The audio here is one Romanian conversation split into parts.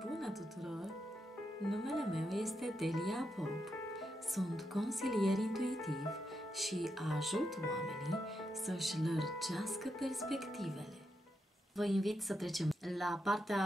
Bună tuturor! Numele meu este Delia Pop. Sunt consilier intuitiv și ajut oamenii să-și lărgească perspectivele. Vă invit să trecem la partea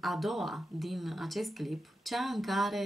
a doua din acest clip, cea în care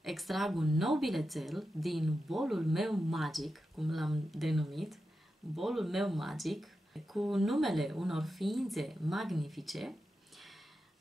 extrag un nou bilețel din bolul meu magic, cum l-am denumit, bolul meu magic, cu numele unor ființe magnifice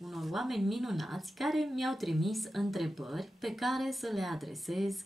unor oameni minunați care mi-au trimis întrebări pe care să le adresez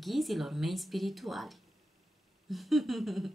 ghizilor mei spirituali.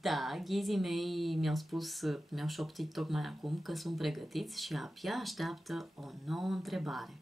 da, ghizii mei mi-au spus, mi-au șoptit tocmai acum că sunt pregătiți și abia așteaptă o nouă întrebare.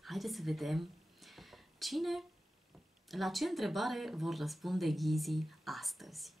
Haideți să vedem cine, la ce întrebare vor răspunde ghizii astăzi.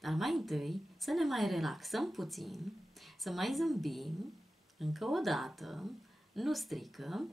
Dar mai întâi să ne mai relaxăm puțin, să mai zâmbim încă o dată, nu strică,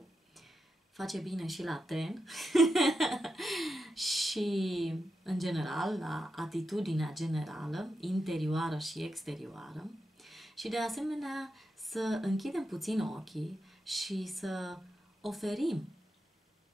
face bine și la ten și, în general, la atitudinea generală, interioară și exterioară. Și, de asemenea, să închidem puțin ochii și să oferim.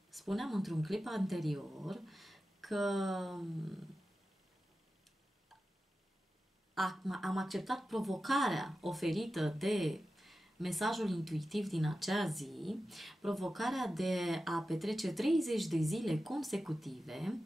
Spuneam într-un clip anterior că am acceptat provocarea oferită de mesajul intuitiv din acea zi, provocarea de a petrece 30 de zile consecutive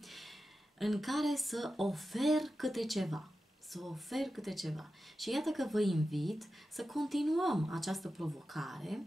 în care să ofer câte ceva. Să ofer câte ceva. Și iată că vă invit să continuăm această provocare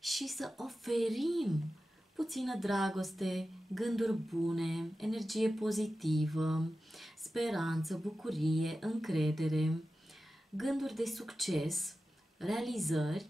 și să oferim puțină dragoste, gânduri bune, energie pozitivă, speranță, bucurie, încredere, gânduri de succes, realizări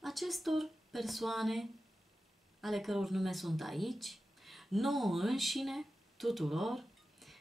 acestor persoane ale căror nume sunt aici, nouă înșine, tuturor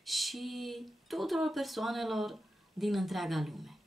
și tuturor persoanelor din întreaga lume.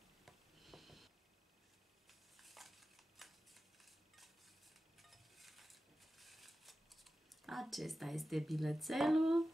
Acesta este bilețelul.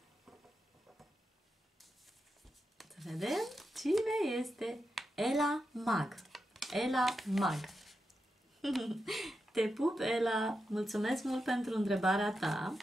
Să vedem cine este Ela Mag. Ela Mag. Te pup, Ela! Mulțumesc mult pentru întrebarea ta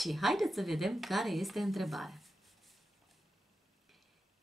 și haideți să vedem care este întrebarea.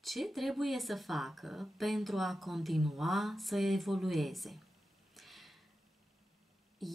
Ce trebuie să facă pentru a continua să evolueze?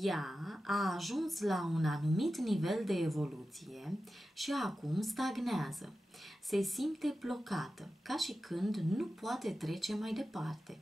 Ea a ajuns la un anumit nivel de evoluție și acum stagnează. Se simte blocată, ca și când nu poate trece mai departe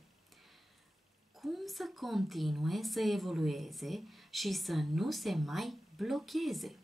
cum să continue să evolueze și să nu se mai blocheze.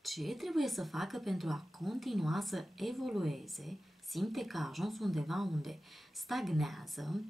Ce trebuie să facă pentru a continua să evolueze? Simte că a ajuns undeva unde stagnează,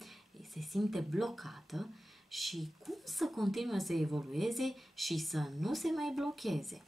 se simte blocată și cum să continue să evolueze și să nu se mai blocheze.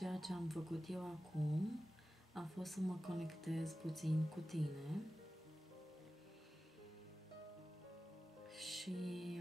Ceea ce am făcut eu acum a fost să mă conectez puțin cu tine. Și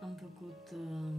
am făcut uh,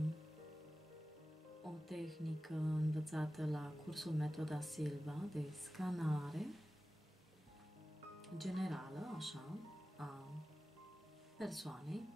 o tehnică învățată la cursul Metoda Silva de scanare generală, așa, a persoanei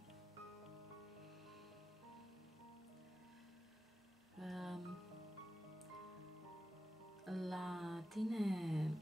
tine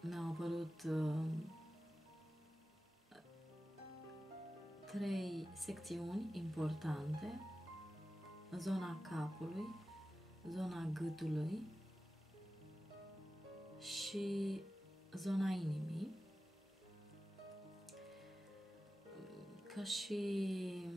mi-au apărut ehm, trei secțiuni importante. Zona capului, zona gâtului și zona inimii. Ca și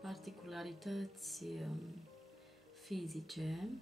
particularități um, fizice,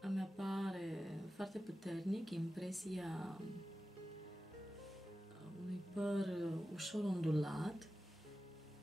îmi apare foarte puternic impresia unui păr ușor ondulat,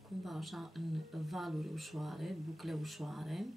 cumva așa în valuri ușoare, bucle ușoare,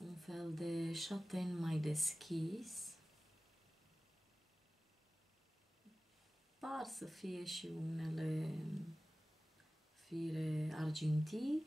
un fel de șaten mai deschis. Par să fie și unele fire argintii,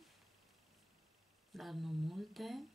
dar nu multe.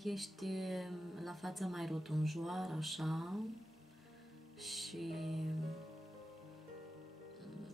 Ești la fața mai rotunjoară, așa, și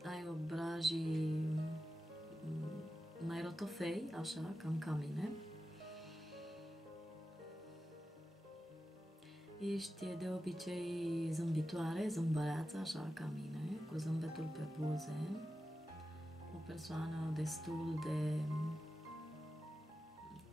ai obrajii mai rotofei, așa, cam ca mine. Ești de obicei zâmbitoare, zâmbăreață, așa ca mine, cu zâmbetul pe buze. O persoană destul de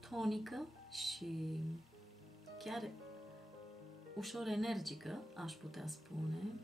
tonică și chiar ușor energică, aș putea spune.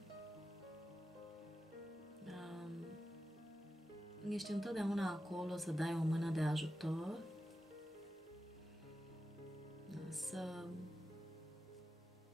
Ești întotdeauna acolo să dai o mână de ajutor, să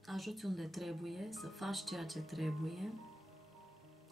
ajuți unde trebuie, să faci ceea ce trebuie,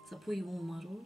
să pui umărul,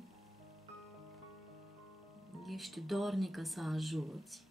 ești dornică să ajuți.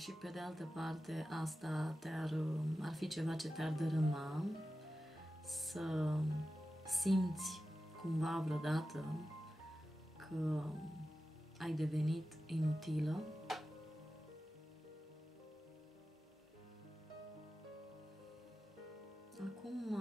Și pe de altă parte, asta te-ar, ar fi ceva ce te-ar dărâma, să simți cumva vreodată că ai devenit inutilă. Acum,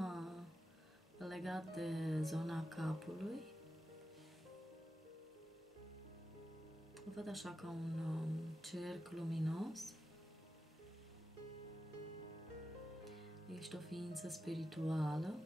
legat de zona capului, văd așa ca un um, cerc luminos Ești o ființă spirituală.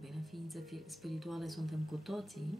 Bine, ființe spirituale suntem cu toții,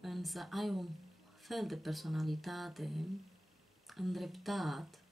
însă ai un fel de personalitate îndreptat,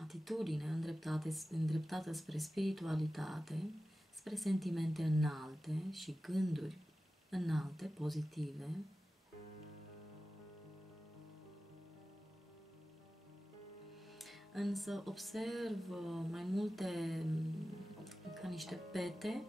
atitudine îndreptate, îndreptată spre spiritualitate, spre sentimente înalte și gânduri înalte, pozitive, însă observ uh, mai multe ca niște pete,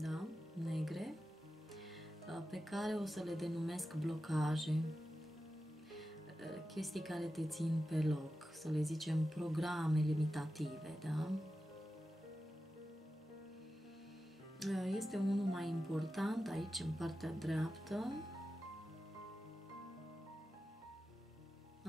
da, negre, uh, pe care o să le denumesc blocaje, uh, chestii care te țin pe loc, să le zicem programe limitative, da? Este unul mai important aici, în partea dreaptă,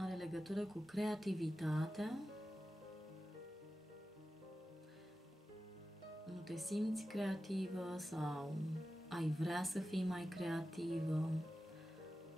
are legătură cu creativitatea. Nu te simți creativă sau ai vrea să fii mai creativă,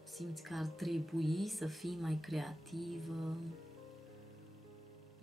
simți că ar trebui să fii mai creativă.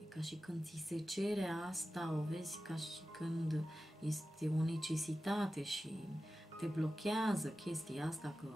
E ca și când ți se cere asta, o vezi ca și când este o necesitate și te blochează chestia asta că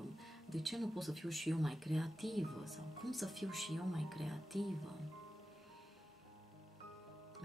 de ce nu pot să fiu și eu mai creativă sau cum să fiu și eu mai creativă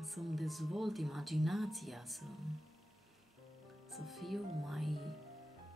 să-mi dezvolt imaginația, să, să fiu mai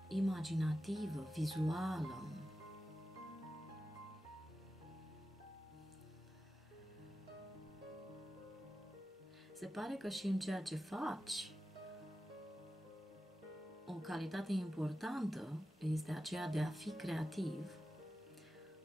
imaginativă, vizuală. Se pare că și în ceea ce faci, o calitate importantă este aceea de a fi creativ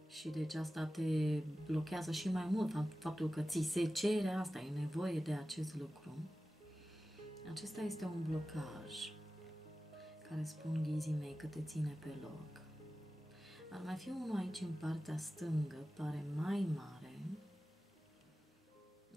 și deci asta te blochează și mai mult faptul că ți se cere asta, e nevoie de acest lucru. Acesta este un blocaj care spun ghizii mei că te ține pe loc. Ar mai fi unul aici în partea stângă, pare mai mare.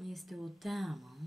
Este o teamă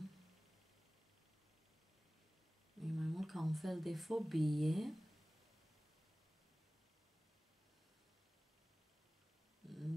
E mai mult ca un fel de fobie.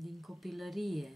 Din copilărie.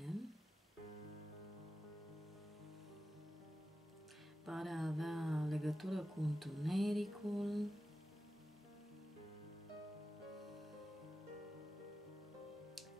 Pare a avea legătură cu întunericul.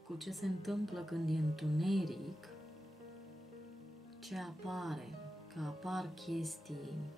Cu ce se întâmplă când e întuneric, ce apare, că apar chestii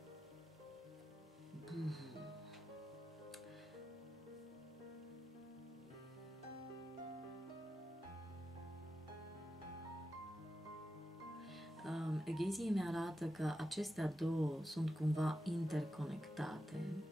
Ghizii mi arată că acestea două sunt cumva interconectate.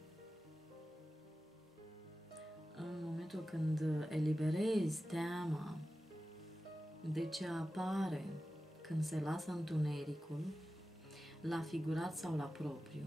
În momentul când eliberezi teama de ce apare când se lasă întunericul, la figurat sau la propriu,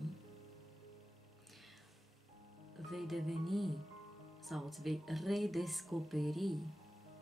vei deveni sau îți vei redescoperi,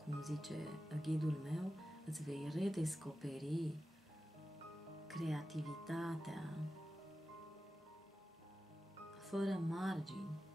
cum zice ghidul meu, îți vei redescoperi creativitatea fără margini.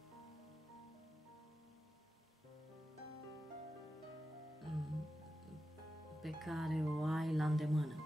pe care o ai la îndemână.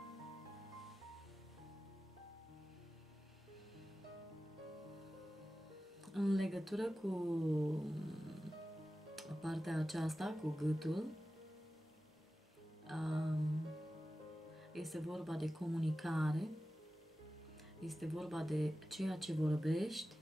În legătură cu partea aceasta, cu gâtul, este vorba de comunicare, este vorba de ceea ce vorbești,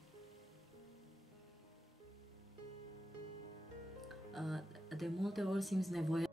de multe ori simți nevoia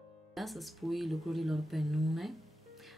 să spui lucrurilor pe nume,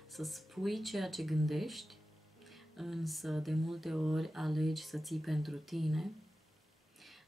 să spui ceea ce gândești, însă de multe ori alegi să ții pentru tine,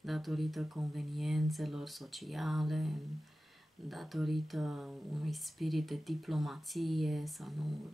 datorită conveniențelor sociale, datorită unui spirit de diplomație, să nu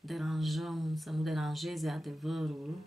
deranjăm, să nu deranjeze adevărul.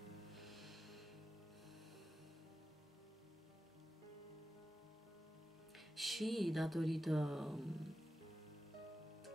Și datorită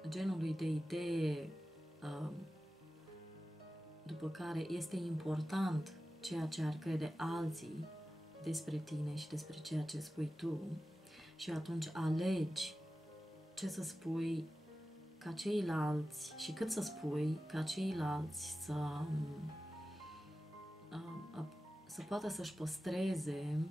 genului de idee uh, după care este important ceea ce ar crede alții despre tine și despre ceea ce spui tu și atunci alegi ce să spui ca ceilalți și cât să spui ca ceilalți să, uh, să poată să-și păstreze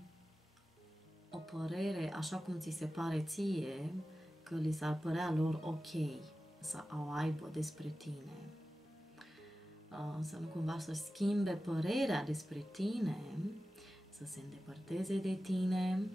o părere așa cum ți se pare ție, că li s-ar părea lor ok să o aibă despre tine. Uh, să nu cumva să schimbe părerea despre tine, să se îndepărteze de tine.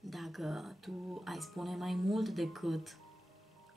Dacă tu ai spune mai mult decât,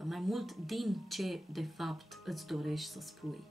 mai mult din ce de fapt îți dorești să spui,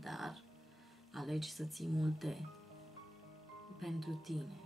dar alegi să ții multe pentru tine.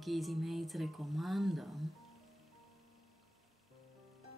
Ghizii mei îți recomandă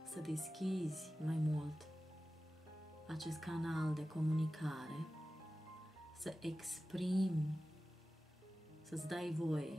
să deschizi mai mult acest canal de comunicare, să exprimi, să-ți dai voie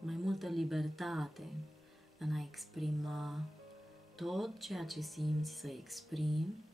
mai multă libertate în a exprima tot ceea ce simți să exprimi,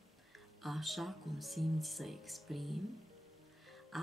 așa cum simți să exprimi,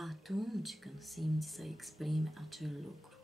atunci când simți să exprimi acel lucru.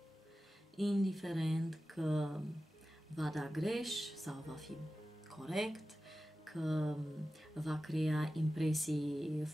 Indiferent că va da greș sau va fi corect, că va crea impresii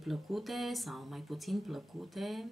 plăcute sau mai puțin plăcute,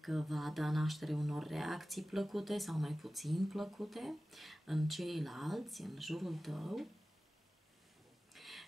că va da naștere unor reacții plăcute sau mai puțin plăcute în ceilalți, în jurul tău,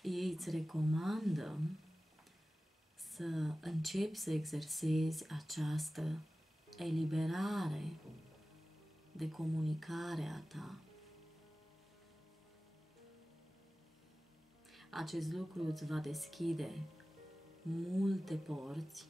ei îți recomandă să începi să exersezi această eliberare de comunicare a ta. Acest lucru îți va deschide multe porți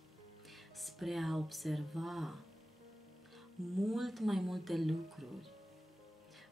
spre a observa mult mai multe lucruri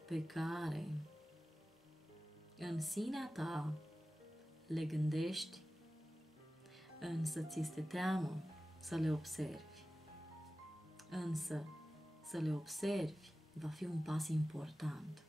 pe care în sinea ta le gândești, însă ți este teamă să le observi. Însă să le observi va fi un pas important.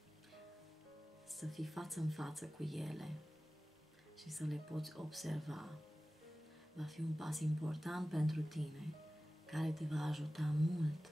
Să fii față în față cu ele și să le poți observa. Va fi un pas important pentru tine care te va ajuta mult.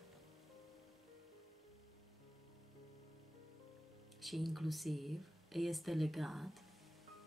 Și inclusiv este legat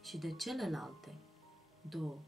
și de celelalte două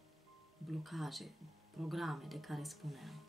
blocaje, programe de care spuneam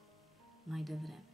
mai devreme.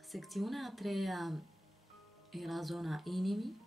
Secțiunea a treia era zona inimii.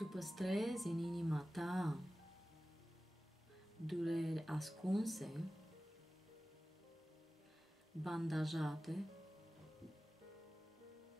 Tu păstrezi în inima ta dureri ascunse, bandajate,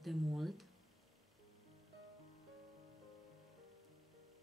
de mult,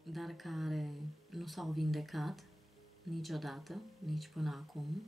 dar care nu s-au vindecat niciodată, nici până acum.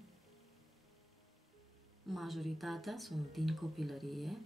Majoritatea sunt din copilărie,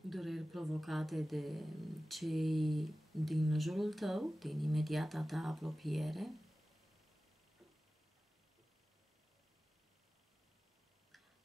dureri provocate de cei din jurul tău, din imediata ta apropiere,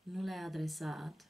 nu le-ai adresat,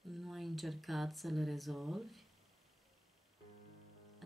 nu ai încercat să le rezolvi,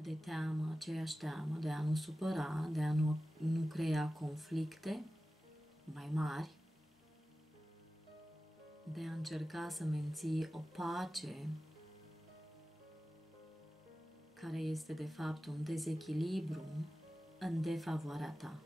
de teamă, aceeași teamă, de a nu supăra, de a nu, nu crea conflicte mai mari, de a încerca să menții o pace care este de fapt un dezechilibru în defavoarea ta.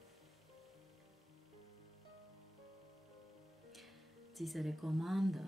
Ți se recomandă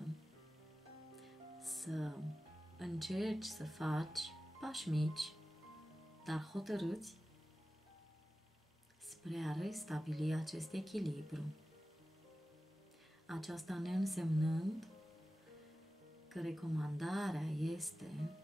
să încerci să faci pași mici, dar hotărâți spre a restabili acest echilibru. Aceasta ne însemnând că recomandarea este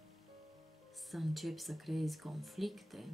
să începi să creezi conflicte,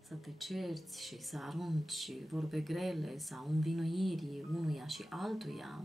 să te cerți și să arunci vorbe grele sau învinuiri unuia și altuia,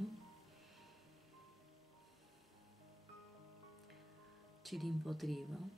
ci din potrivă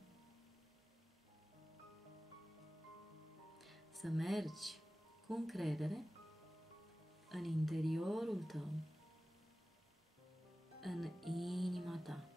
să mergi cu încredere în interiorul tău, în inima ta,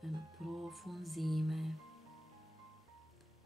în profunzime,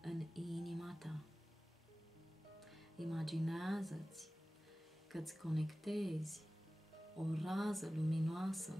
în inima ta. Imaginează-ți că îți conectezi o rază luminoasă,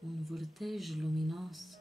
un vârtej luminos,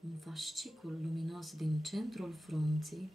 un fascicul luminos din centrul frunții,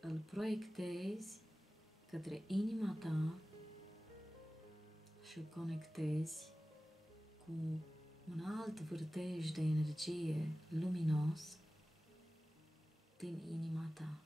îl proiectezi către inima ta și îl conectezi cu un alt vârtej de energie luminos din inima ta.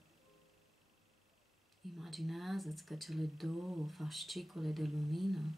Imaginează-ți că cele două fascicole de lumină,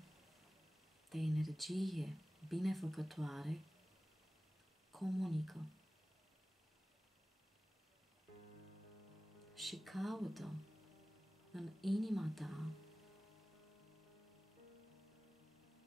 de energie binefăcătoare, comunică și caută în inima ta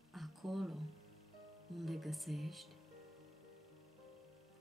acolo unde găsești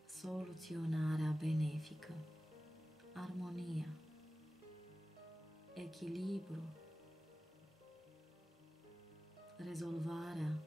soluționarea benefică, armonia, echilibru, rezolvarea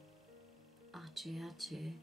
a ceea ce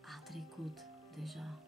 a trecut deja.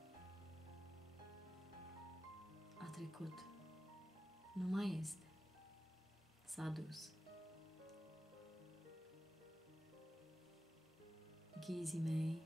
A trecut. Nu mai este. S-a dus. Ghizii mei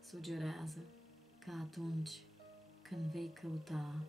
sugerează că atunci când vei căuta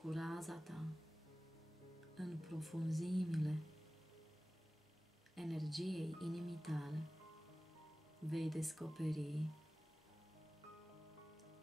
cu raza ta în profunzimile energiei inimii tale, vei descoperi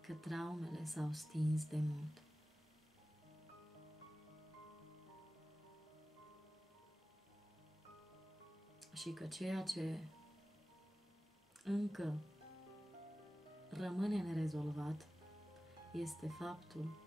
că traumele s-au stins de mult. Și că ceea ce încă rămâne nerezolvat este faptul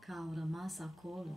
că au rămas acolo,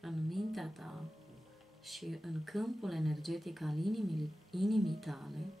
în mintea ta și în câmpul energetic al inimii, inimii tale,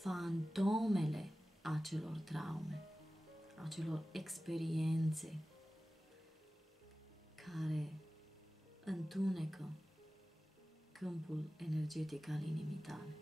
fantomele acelor traume, acelor experiențe care întunecă câmpul energetic al inimii tale.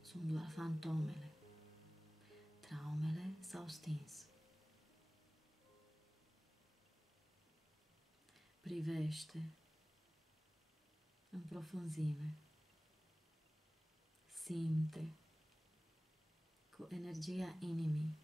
Sunt doar fantomele. Traumele s-au stins. Privește în profunzime simte cu energia inimii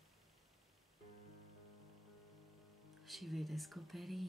și vei descoperi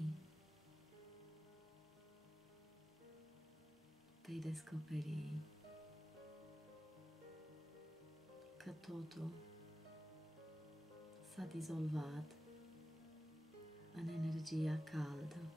vei descoperi că totul s-a dizolvat în energia caldă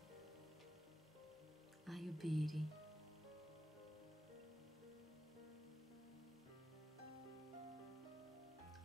a iubirii.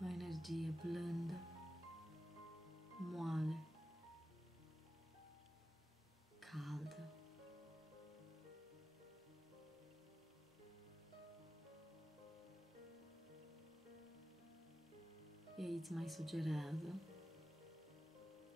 O energie blândă, moale, îți mai sugerează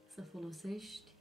să folosești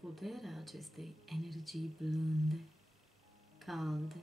puterea acestei energii blânde, calde,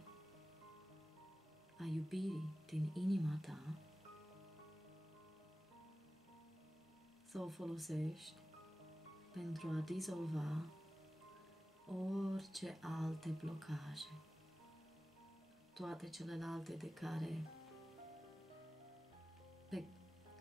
a iubirii din inima ta, să o folosești pentru a dizolva orice alte blocaje, toate celelalte de care pe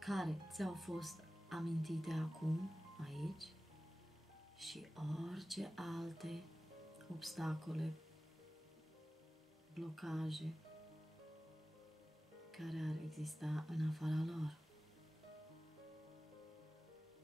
care ți-au fost amintite acum aici și orice alte obstacole, blocaje care ar exista în afara lor,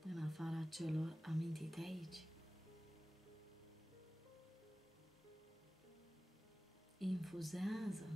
în afara celor amintite aici. Infuzează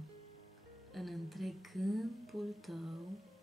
în întreg câmpul tău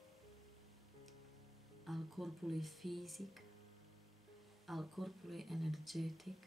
al corpului fizic, al corpului energetic,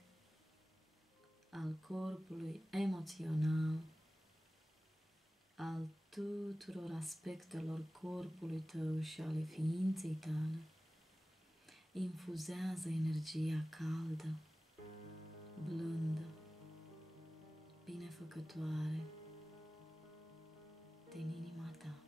al corpului emoțional, al tuturor aspectelor corpului tău și ale ființei tale. Infuzează energia caldă, blândă, binefăcătoare din inima ta.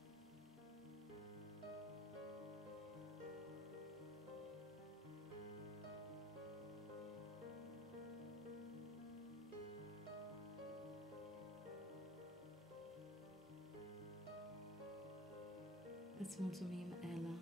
Îți mulțumim, Ella,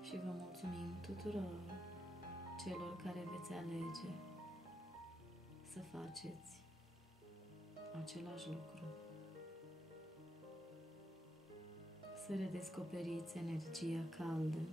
și vă mulțumim tuturor celor care veți alege să faceți același lucru. Să redescoperiți energia caldă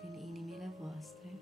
din inimile voastre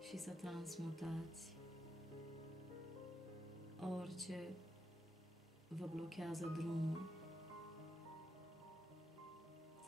și să transmutați orice vă blochează drumul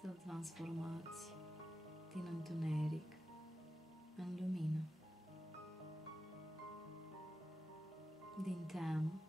să-l transformați din întuneric în lumină. Din teamă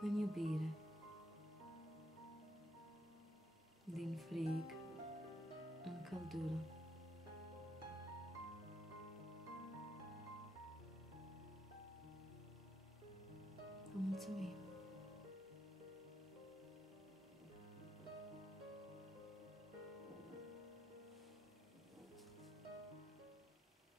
în iubire. Din frig în căldură.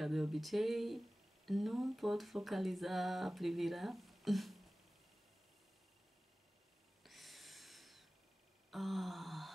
Ca de obicei, nu pot focaliza privirea. ah.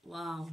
Wow!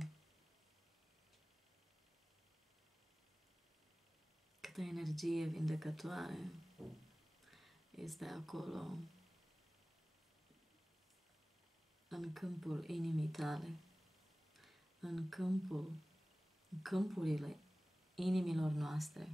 Câtă energie vindecătoare este acolo în câmpul inimii tale în câmpul, în câmpurile inimilor noastre,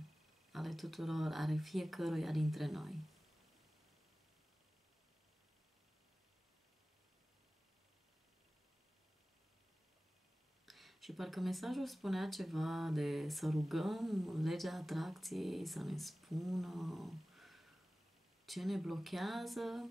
ale tuturor, ale fiecăruia dintre noi. Și parcă mesajul spunea ceva de să rugăm legea atracției să ne spună ce ne blochează.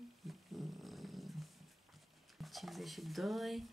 52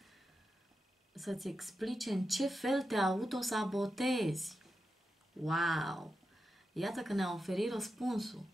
să-ți explice în ce fel te autosabotezi. Wow! Iată că ne-a oferit răspunsul.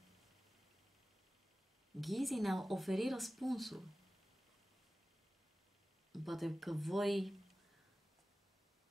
Ghizii ne-au oferit răspunsul. Poate că voi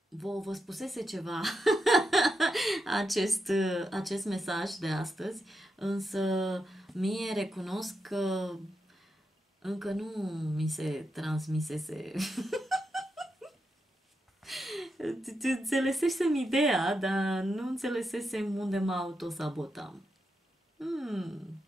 vă, vă spusese ceva acest, acest mesaj de astăzi, însă mie recunosc că încă nu mi se transmisese înțelesesem ideea, dar nu înțelesesem unde mă autosabotam. Hmm.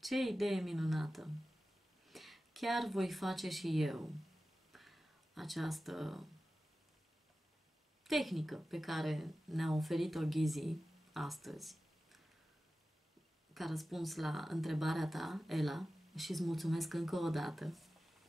Ce idee minunată! Chiar voi face și eu această tehnică pe care ne-a oferit-o Ghizi astăzi, ca răspuns la întrebarea ta, Ela, și îți mulțumesc încă o dată.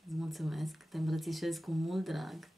Îți mulțumesc, te îmbrățișez cu mult drag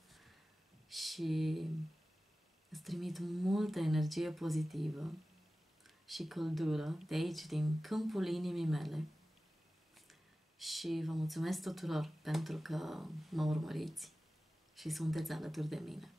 și îți trimit multă energie pozitivă și căldură de aici, din câmpul inimii mele. Și vă mulțumesc tuturor pentru că mă urmăriți și sunteți alături de mine.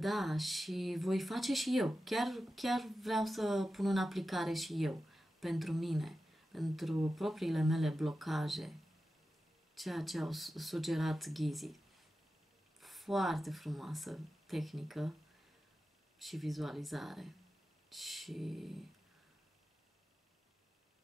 Da, și voi face și eu. Chiar, chiar vreau să pun în aplicare și eu, pentru mine, pentru propriile mele blocaje, ceea ce au sugerat ghizii. Foarte frumoasă tehnică și vizualizare. Și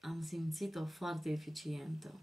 am simțit-o foarte eficientă.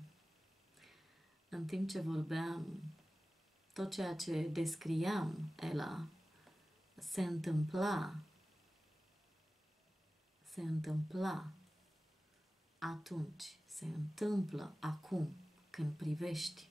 În timp ce vorbeam, tot ceea ce descriam, Ela, se întâmpla, se întâmpla atunci, se întâmplă acum, când privești,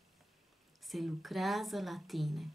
se lucrează la tine.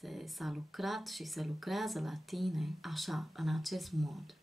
Se, s-a lucrat și se lucrează la tine așa, în acest mod.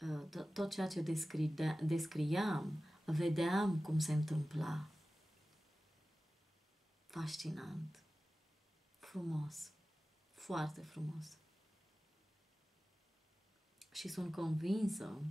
Uh, tot ceea ce descriam, vedeam cum se întâmpla. Fascinant. Frumos. Foarte frumos. Și sunt convinsă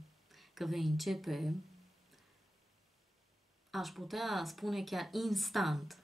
că vei începe, aș putea spune chiar instant,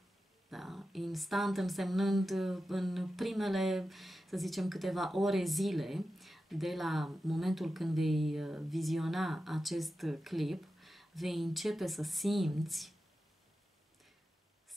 da? instant însemnând în primele, să zicem, câteva ore, zile, de la momentul când vei uh, viziona acest clip, vei începe să simți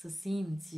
să simți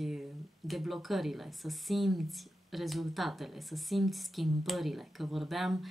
deblocările, să simți rezultatele, să simți schimbările, că vorbeam,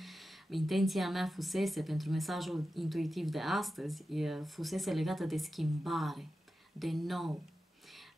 intenția mea fusese pentru mesajul intuitiv de astăzi, fusese legată de schimbare, de nou.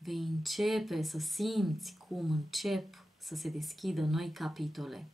Vei începe să simți cum încep să se deschidă noi capitole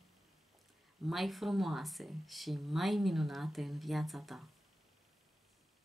mai frumoase și mai minunate în viața ta.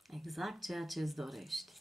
Exact ceea ce îți dorești.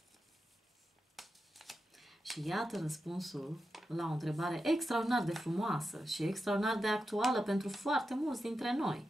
Și iată răspunsul la o întrebare extraordinar de frumoasă și extraordinar de actuală pentru foarte mulți dintre noi.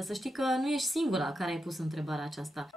Să știi că nu ești singura care ai pus întrebarea aceasta.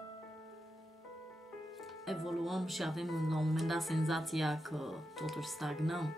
Evoluăm și avem la un moment dat senzația că totuși stagnăm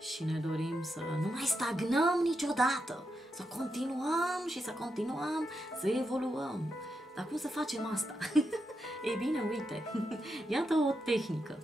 și ne dorim să nu mai stagnăm niciodată, să continuăm și să continuăm să evoluăm. Dar cum să facem asta? Ei bine, uite, iată o tehnică.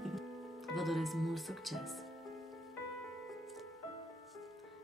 Vă doresc mult succes!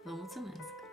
Vă mulțumesc!